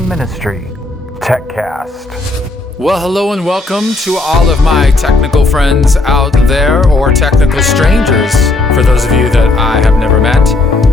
Ministry, TechCast. Well, hello and welcome to all of my technical friends out there, or technical strangers, for those of you that I have never met.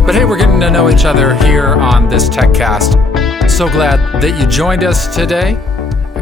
But hey, we're getting to know each other here on this TechCast. So glad that you joined us today,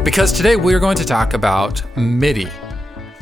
because today we're going to talk about MIDI.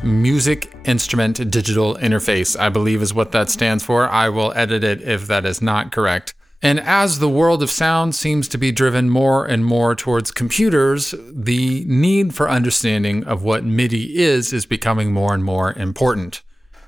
Music Instrument Digital Interface, I believe is what that stands for. I will edit it if that is not correct. And as the world of sound seems to be driven more and more towards computers, the need for understanding of what MIDI is is becoming more and more important.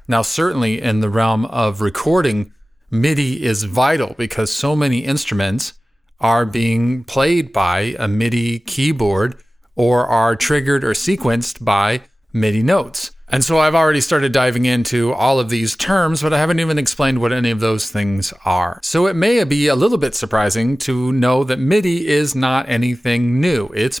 Now, certainly in the realm of recording, MIDI is vital because so many instruments are being played by a MIDI keyboard or are triggered or sequenced by MIDI notes. And so I've already started diving into all of these terms, but I haven't even explained what any of those things are. So it may be a little bit surprising to know that MIDI is not anything new. It's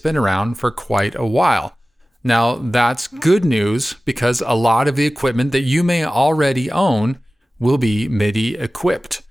been around for quite a while. Now, that's good news because a lot of the equipment that you may already own will be MIDI equipped.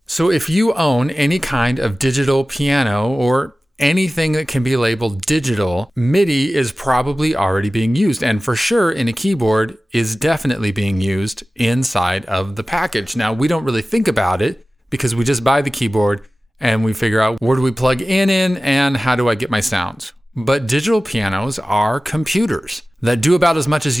So if you own any kind of digital piano or anything that can be labeled digital, MIDI is probably already being used. And for sure, in a keyboard, is definitely being used inside of the package. Now, we don't really think about it because we just buy the keyboard and we figure out where do we plug in in and how do I get my sounds. But digital pianos are computers that do about as much as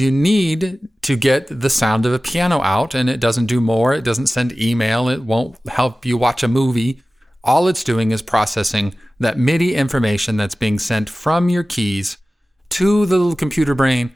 you need to get the sound of a piano out, and it doesn't do more. It doesn't send email. It won't help you watch a movie. All it's doing is processing that MIDI information that's being sent from your keys to the little computer brain.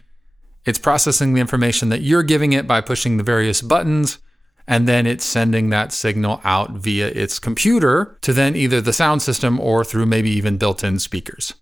It's processing the information that you're giving it by pushing the various buttons, and then it's sending that signal out via its computer to then either the sound system or through maybe even built in speakers.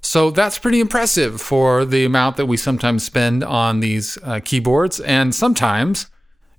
So that's pretty impressive for the amount that we sometimes spend on these uh, keyboards. And sometimes,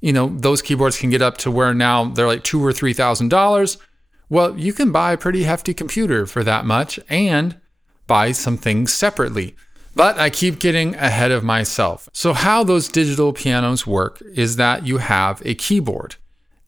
you know, those keyboards can get up to where now they're like two or three thousand dollars. Well, you can buy a pretty hefty computer for that much and buy some things separately. But I keep getting ahead of myself. So, how those digital pianos work is that you have a keyboard.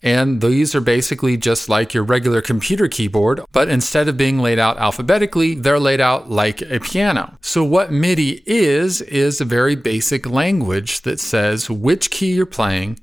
And these are basically just like your regular computer keyboard, but instead of being laid out alphabetically, they're laid out like a piano. So, what MIDI is, is a very basic language that says which key you're playing,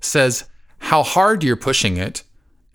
says how hard you're pushing it,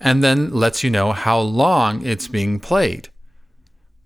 and then lets you know how long it's being played.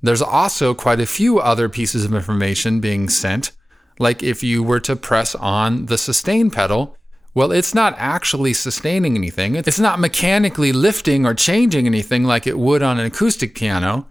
There's also quite a few other pieces of information being sent, like if you were to press on the sustain pedal, well, it's not actually sustaining anything. It's not mechanically lifting or changing anything like it would on an acoustic piano.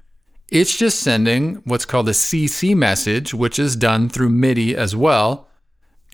It's just sending what's called a CC message, which is done through MIDI as well.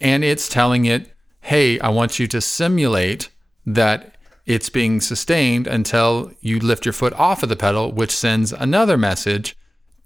And it's telling it, hey, I want you to simulate that it's being sustained until you lift your foot off of the pedal, which sends another message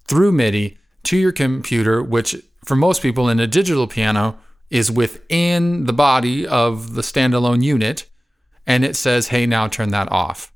through MIDI to your computer, which for most people in a digital piano is within the body of the standalone unit. And it says, hey, now turn that off.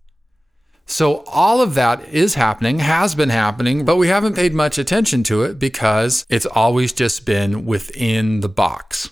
So all of that is happening, has been happening, but we haven't paid much attention to it because it's always just been within the box.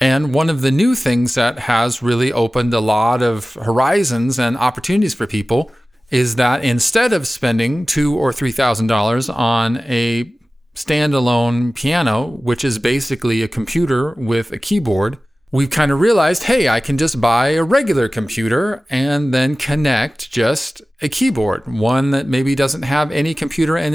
And one of the new things that has really opened a lot of horizons and opportunities for people is that instead of spending two or three thousand dollars on a standalone piano, which is basically a computer with a keyboard, we've kind of realized, hey, I can just buy a regular computer and then connect just a keyboard, one that maybe doesn't have any computer in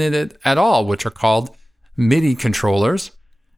it at all, which are called MIDI controllers.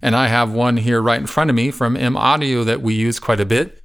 And I have one here right in front of me from M Audio that we use quite a bit.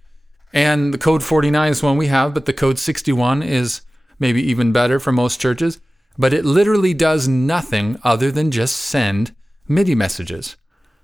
And the code 49 is one we have, but the code 61 is maybe even better for most churches. But it literally does nothing other than just send MIDI messages.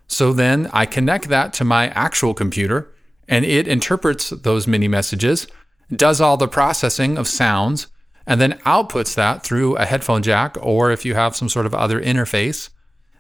So then I connect that to my actual computer and it interprets those MIDI messages, does all the processing of sounds, and then outputs that through a headphone jack or if you have some sort of other interface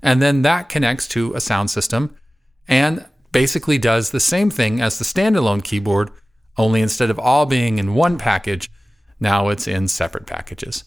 and then that connects to a sound system and basically does the same thing as the standalone keyboard, only instead of all being in one package, now it's in separate packages.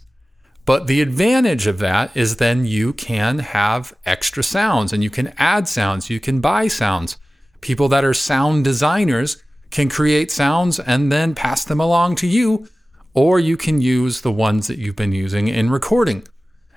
But the advantage of that is then you can have extra sounds and you can add sounds, you can buy sounds. People that are sound designers can create sounds and then pass them along to you, or you can use the ones that you've been using in recording.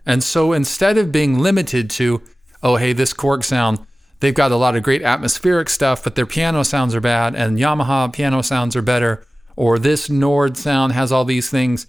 And so instead of being limited to, oh, hey, this Korg sound, they've got a lot of great atmospheric stuff, but their piano sounds are bad, and Yamaha piano sounds are better, or this Nord sound has all these things,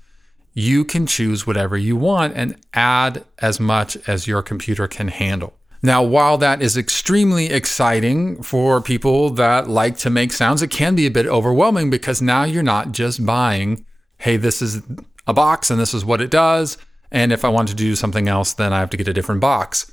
you can choose whatever you want and add as much as your computer can handle. Now, while that is extremely exciting for people that like to make sounds, it can be a bit overwhelming because now you're not just buying, hey, this is a box and this is what it does. And if I want to do something else, then I have to get a different box.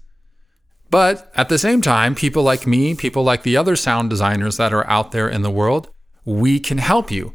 But at the same time, people like me, people like the other sound designers that are out there in the world, we can help you.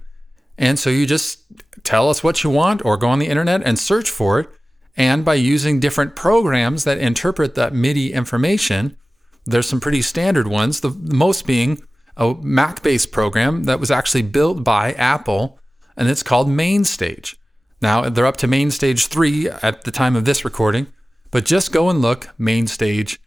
And so you just tell us what you want or go on the internet and search for it and by using different programs that interpret that MIDI information, there's some pretty standard ones, the most being a Mac based program that was actually built by Apple, and it's called MainStage. Now, they're up to MainStage 3 at the time of this recording, but just go and look MainStage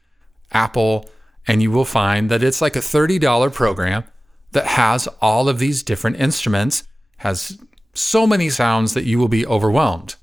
Apple, and you will find that it's like a $30 program that has all of these different instruments, has so many sounds that you will be overwhelmed.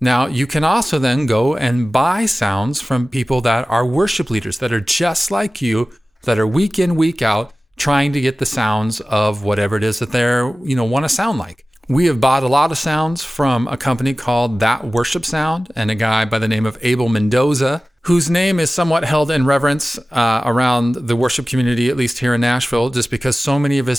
Now, you can also then go and buy sounds from people that are worship leaders that are just like you, that are week in, week out, trying to get the sounds of whatever it is that they're, you know, want to sound like. We have bought a lot of sounds from a company called That Worship Sound and a guy by the name of Abel Mendoza, whose name is somewhat held in reverence uh, around the worship community, at least here in Nashville, just because so many of his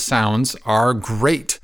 sounds are great.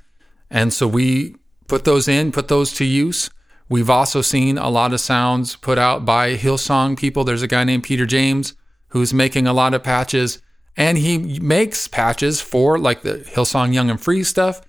And so we put those in, put those to use. We've also seen a lot of sounds put out by Hillsong people. There's a guy named Peter James who's making a lot of patches, and he makes patches for like the Hillsong Young and Free stuff.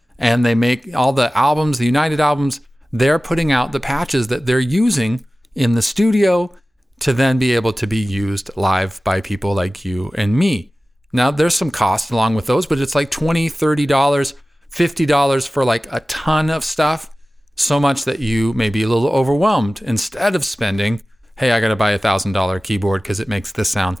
And they make all the albums, the United albums, they're putting out the patches that they're using in the studio to then be able to be used live by people like you and me. Now, there's some cost along with those, but it's like $20, $30, $50 for like a ton of stuff so much that you may be a little overwhelmed instead of spending, hey, I got to buy a $1,000 keyboard because it makes this sound.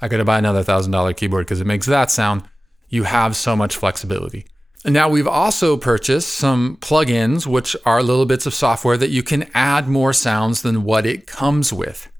I got to buy another $1,000 keyboard because it makes that sound. You have so much flexibility. Now we've also purchased some plugins, which are little bits of software that you can add more sounds than what it comes with.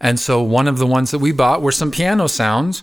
And so one of the ones that we bought were some piano sounds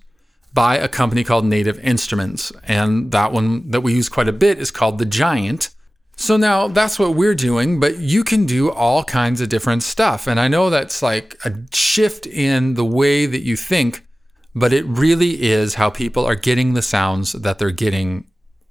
by a company called Native Instruments. And that one that we use quite a bit is called The Giant. So now that's what we're doing, but you can do all kinds of different stuff. And I know that's like a shift in the way that you think, but it really is how people are getting the sounds that they're getting,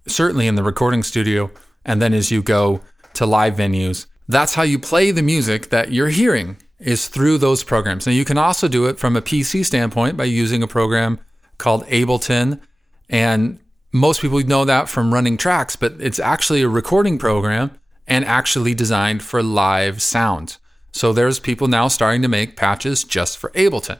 certainly in the recording studio. And then as you go to live venues, that's how you play the music that you're hearing is through those programs. Now you can also do it from a PC standpoint by using a program called Ableton. And most people know that from running tracks, but it's actually a recording program and actually designed for live sound. So there's people now starting to make patches just for Ableton.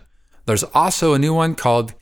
There's also a new one called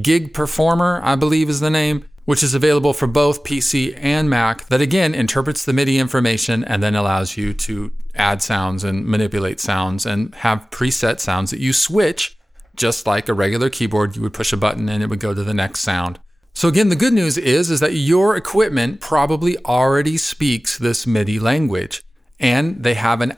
Gig Performer, I believe is the name, which is available for both PC and Mac, that again interprets the MIDI information and then allows you to add sounds and manipulate sounds and have preset sounds that you switch just like a regular keyboard. You would push a button and it would go to the next sound. So again, the good news is, is that your equipment probably already speaks this MIDI language and they have an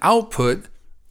output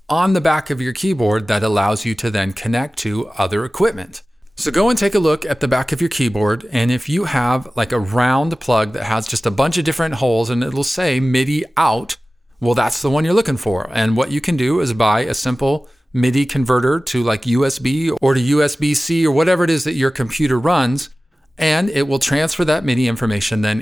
on the back of your keyboard that allows you to then connect to other equipment. So go and take a look at the back of your keyboard and if you have like a round plug that has just a bunch of different holes and it'll say MIDI out, well that's the one you're looking for. And what you can do is buy a simple MIDI converter to like USB or to USB-C or whatever it is that your computer runs and it will transfer that MIDI information then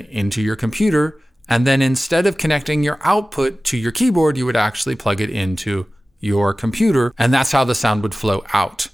into your computer. And then instead of connecting your output to your keyboard, you would actually plug it into your computer. And that's how the sound would flow out.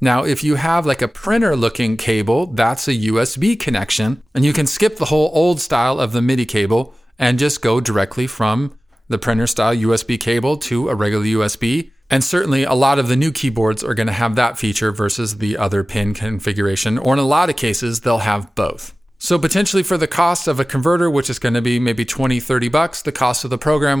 Now, if you have like a printer looking cable, that's a USB connection. And you can skip the whole old style of the MIDI cable and just go directly from the printer style USB cable to a regular USB. And certainly a lot of the new keyboards are going to have that feature versus the other pin configuration, or in a lot of cases, they'll have both. So potentially for the cost of a converter, which is going to be maybe 20, 30 bucks, the cost of the program,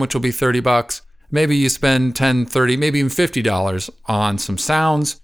which will be 30 bucks, maybe you spend 10, 30, maybe even $50 on some sounds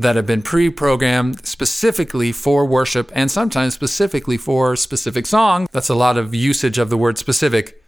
that have been pre-programmed specifically for worship and sometimes specifically for specific song. That's a lot of usage of the word specific.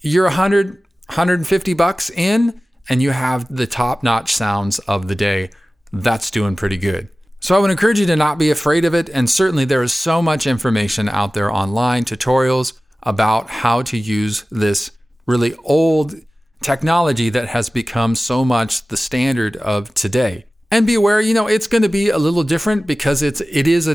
You're 100, 150 bucks in and you have the top notch sounds of the day, that's doing pretty good. So I would encourage you to not be afraid of it. And certainly there is so much information out there online, tutorials about how to use this really old technology that has become so much the standard of today. And be aware, you know, it's going to be a little different because it's it is a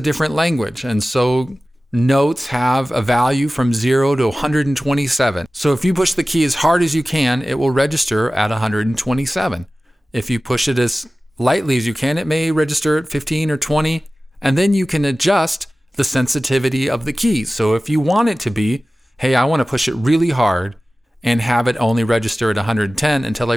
different language. And so notes have a value from 0 to 127. So if you push the key as hard as you can, it will register at 127. If you push it as lightly as you can, it may register at 15 or 20, and then you can adjust the sensitivity of the keys. So if you want it to be, hey, I want to push it really hard and have it only register at 110 until I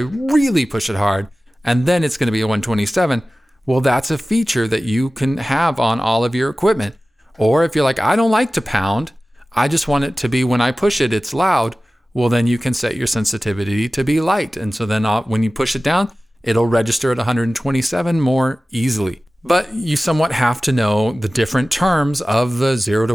really push it hard, and then it's going to be a 127. Well, that's a feature that you can have on all of your equipment. Or if you're like, I don't like to pound, I just want it to be when I push it, it's loud. Well, then you can set your sensitivity to be light. And so then I'll, when you push it down, it'll register at 127 more easily. But you somewhat have to know the different terms of the 0 to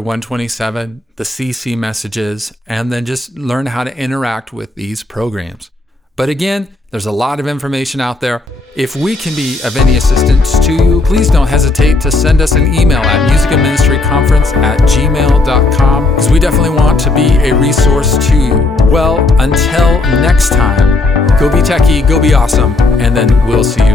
127, the CC messages, and then just learn how to interact with these programs. But again, there's a lot of information out there. If we can be of any assistance to you, please don't hesitate to send us an email at musicandministryconference at gmail.com because we definitely want to be a resource to you. Well, until next time, go be techie, go be awesome, and then we'll see you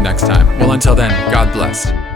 next time. Well, until then, God bless.